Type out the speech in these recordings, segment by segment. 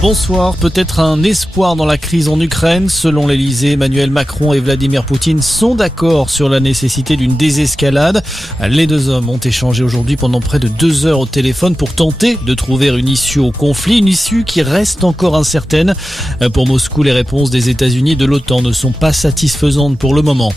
Bonsoir. Peut-être un espoir dans la crise en Ukraine. Selon l'Elysée, Emmanuel Macron et Vladimir Poutine sont d'accord sur la nécessité d'une désescalade. Les deux hommes ont échangé aujourd'hui pendant près de deux heures au téléphone pour tenter de trouver une issue au conflit, une issue qui reste encore incertaine. Pour Moscou, les réponses des États-Unis et de l'OTAN ne sont pas satisfaisantes pour le moment.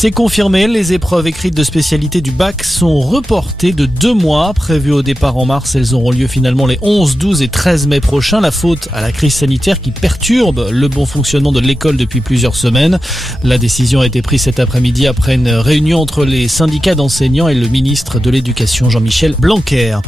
C'est confirmé, les épreuves écrites de spécialité du bac sont reportées de deux mois. Prévues au départ en mars, elles auront lieu finalement les 11, 12 et 13 mai prochains. La faute à la crise sanitaire qui perturbe le bon fonctionnement de l'école depuis plusieurs semaines. La décision a été prise cet après-midi après une réunion entre les syndicats d'enseignants et le ministre de l'Éducation Jean-Michel Blanquer.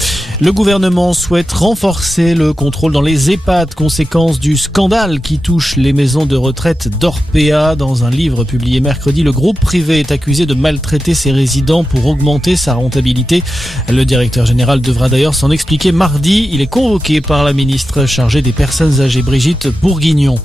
Le gouvernement souhaite renforcer le contrôle dans les EHPAD, conséquence du scandale qui touche les maisons de retraite d'Orpea. Dans un livre publié mercredi, le groupe est accusé de maltraiter ses résidents pour augmenter sa rentabilité. Le directeur général devra d'ailleurs s'en expliquer mardi. Il est convoqué par la ministre chargée des personnes âgées Brigitte Bourguignon.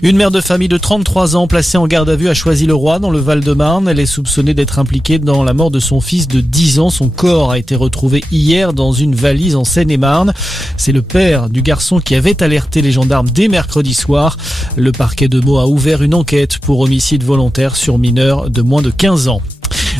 Une mère de famille de 33 ans placée en garde à vue à Choisy-le-Roi dans le Val-de-Marne. Elle est soupçonnée d'être impliquée dans la mort de son fils de 10 ans. Son corps a été retrouvé hier dans une valise en Seine-et-Marne. C'est le père du garçon qui avait alerté les gendarmes dès mercredi soir. Le parquet de Meaux a ouvert une enquête pour homicide volontaire sur mineur de moins de 15 ans.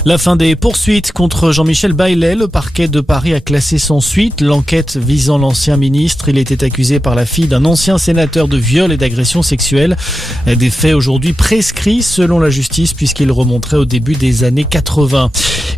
La fin des poursuites contre Jean-Michel Baillet. Le parquet de Paris a classé sans suite l'enquête visant l'ancien ministre. Il était accusé par la fille d'un ancien sénateur de viol et d'agression sexuelle. Des faits aujourd'hui prescrits selon la justice puisqu'il remonterait au début des années 80.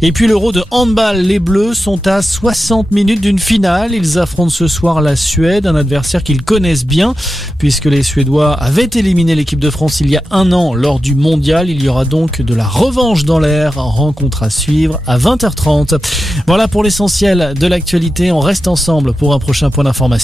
Et puis l'Euro de handball, les Bleus sont à 60 minutes d'une finale. Ils affrontent ce soir la Suède, un adversaire qu'ils connaissent bien puisque les Suédois avaient éliminé l'équipe de France il y a un an lors du mondial. Il y aura donc de la revanche dans l'air. Rencontre à suivre à 20h30. Voilà pour l'essentiel de l'actualité. On reste ensemble pour un prochain point d'information.